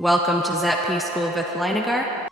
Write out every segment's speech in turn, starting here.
Welcome to ZP School Vithleinagar.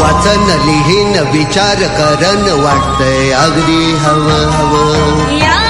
वाचन लिहीन विचार करन वाटतय. अगदी हवं हवं.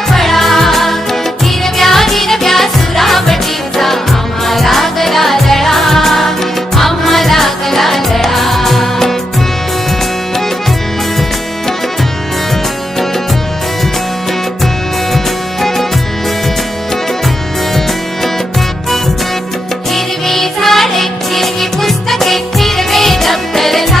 at a time.